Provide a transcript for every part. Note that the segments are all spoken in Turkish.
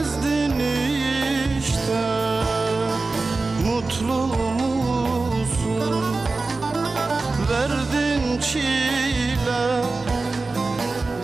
Ezdin işte Mutlu musun? Verdin çile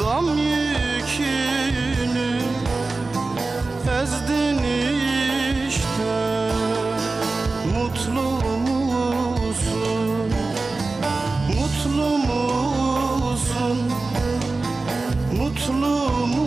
Gam yükünü Ezdin işte Mutlu musun? Mutlu musun? Mutlu musun?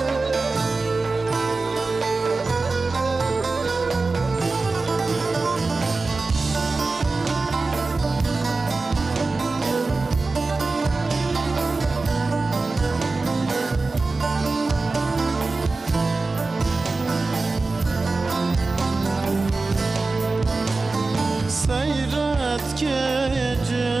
Gece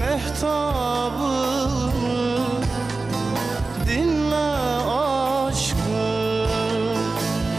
mehtabını Dinle aşkın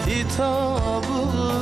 hitabını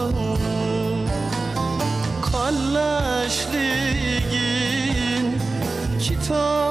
Kalleşliğin kitabını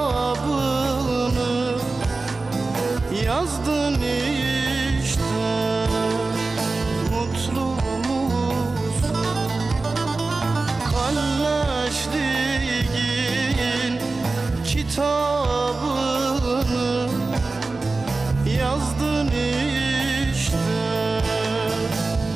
yazdın işte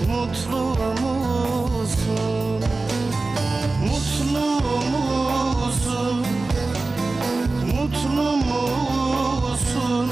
Mutlu musun? Mutlu musun? Mutlu musun?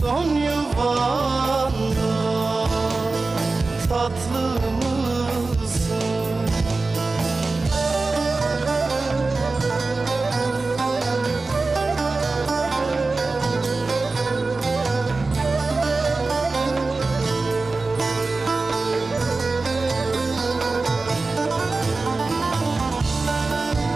Son yuvanda tatlı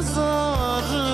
mezarını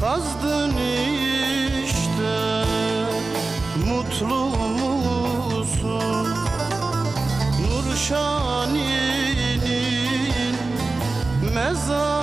Kazdın işte Mutlu musun? Nurşani'nin mezarını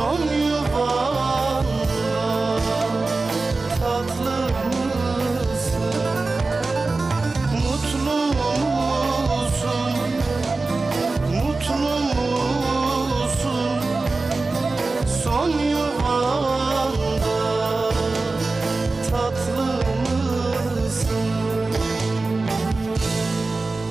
Son yuvanda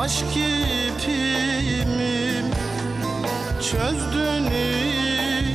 Aşk ipimi çözdün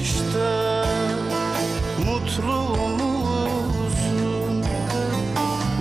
işte Mutlu musun?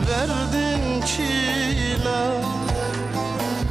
Verdin çile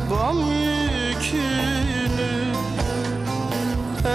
Gam yükünü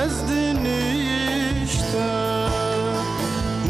ezdin işte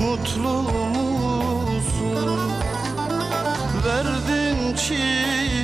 Mutlu musun? Verdin çile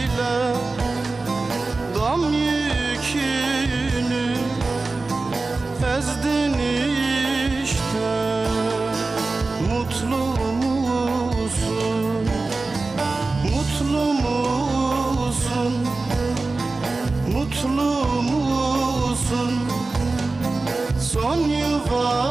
son yuva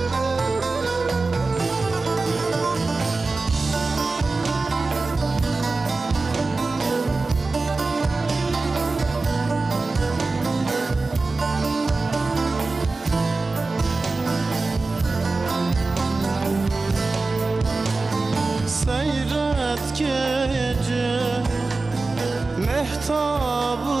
kitabı